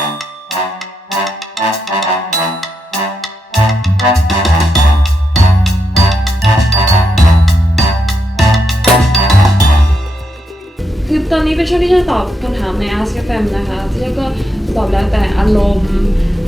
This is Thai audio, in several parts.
คือตอนนี้เป็นช่วงที่จะตอบคำถามใน Ask FM นะคะที่ฉันก็ตอบแล้วแต่อารมณ์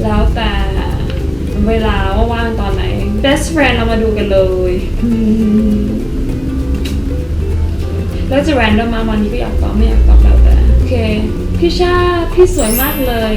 แล้วแต่เวลาว่าว่างตอนไหน best friend เรามาดูกันเลยอืมแล้วจะ random มาวันนี้ก็อยากตอบไม่อยากตอบแล้วแต่โอเค พี่ชาพี่สวยมากเลย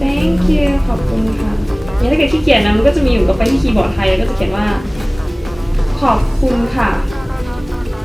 thank you ขอบคุณค่ะเนี่ยถ้าเกิดขี้เกียจนะมันก็จะมีอยู่กับไปที่คีย์บอร์ดไทยแล้วก็จะเขียนว่า ขอบคุณค่ะ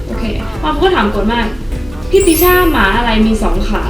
โอเคมาเขาก็ถามกดมาก พี่ติช่าหมาอะไรมีสองขา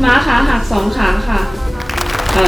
หมาขาหักสองขาค่ะ เอ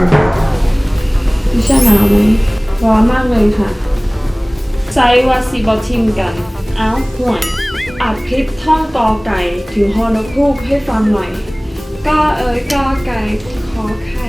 อติช่าหนาวไหมร้อนมากเลยค่ะไซวาซีบอทิมกัน เอ้าห่วยอัดคลิปท่องกอไก่ถึงฮอนกฮูกให้ฟังหน่อยก็เอ้ยกอไก่ขอไข่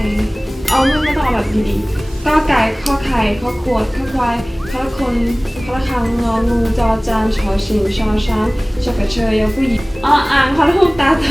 เอาไม่ไม่ต้องเอาแบบดีๆก็ไก่ข้อไข่ข้อขวดข้อควายข้อละคนข้อละคังงองูจอจานชอชิงชอช้างชอกระเชยยอผู้หญิงอ๋ออ่างข้อละหูกตาโต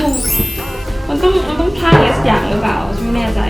มันต้องมันต้องท่าเอสอย่างหรือเปล่าไม่แน่ใจ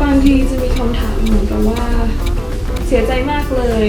บางทีจะมีคำถามเหมือนกับว่า เสียใจมากเลย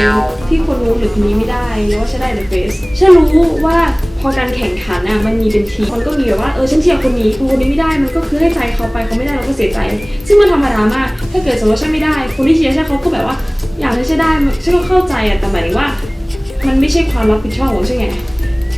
ที่คนรู้หรือคนนี้ไม่ได้หรือว่าฉันได้เดอะเฟสฉันรู้ว่าพอการแข่งขันอะมันมีเป็นทีมมันก็มีแบบว่าเออฉันเชียร์คนนี้คนนี้ไม่ได้มันก็คือให้ใจเขาไปเขาไม่ได้เราก็เสียใจ ซึ่งมันธรรมดามาก ถ้าเกิดสมมติว่าฉันไม่ได้ คนที่เชียร์ฉันเขาก็แบบว่า อยากให้ฉันได้ฉันก็เข้าใจอะแต่หมายถึงว่า มันไม่ใช่ความรับผิดชอบของฉันไง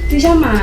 ที่ฉันมา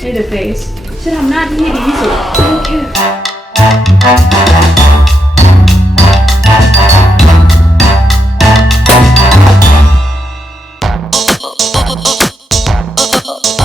ในเดอะเฟสฉันทำหน้าที่ให้ดีที่สุดโอเค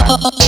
oh.